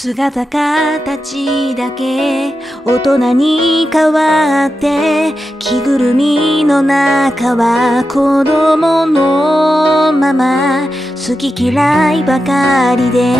姿形だけ大人に変わって着ぐるみの中は子供のまま好き嫌いばかりで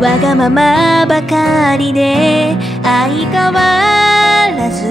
わがままばかりで相変わらず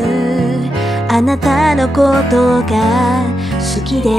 あなたのことが好きで。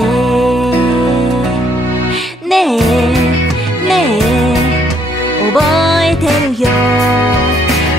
ねえねえ。覚えてるよ。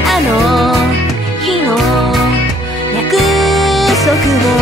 あの日の約束を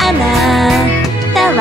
あなたは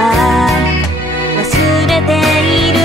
忘れている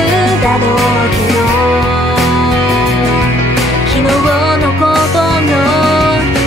だろうけど昨日のことの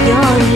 ように。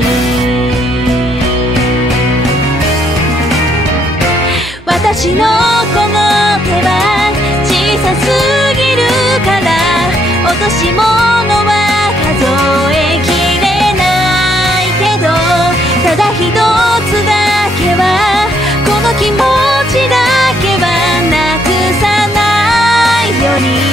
私の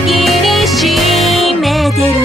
りしめてる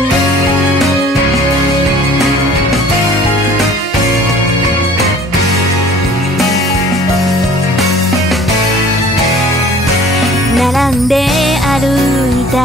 並んで歩いた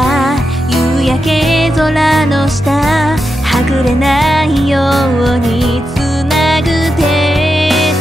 夕焼け空の下はぐれないようにつなぐ手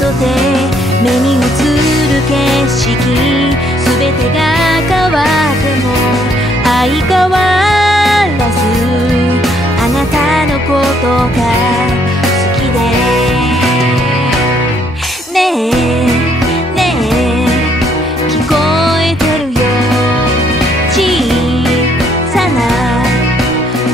と手目に映る景色すべてが相変わらずあなたのことが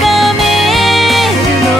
かめるの。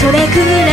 それくらいはい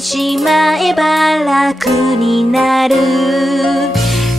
しまえば楽になる。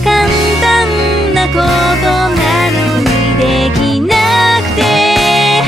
簡単なことなのにできなくて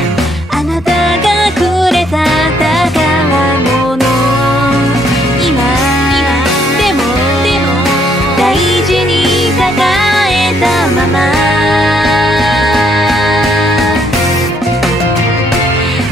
あなたがくれた宝物。今でも大事に抱えたまま。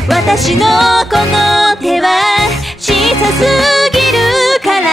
私のこのすぎるから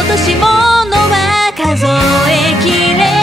落とし物は数えきれ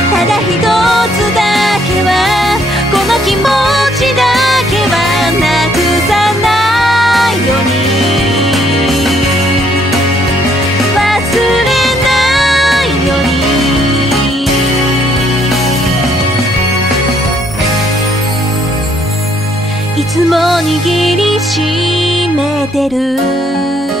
いつも握りしめてる。